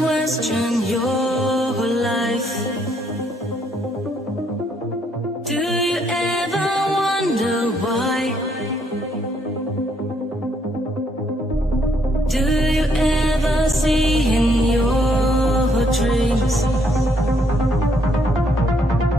question your life. Do you ever wonder why? Do you ever see in your dreams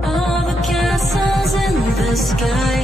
all the castles in the sky?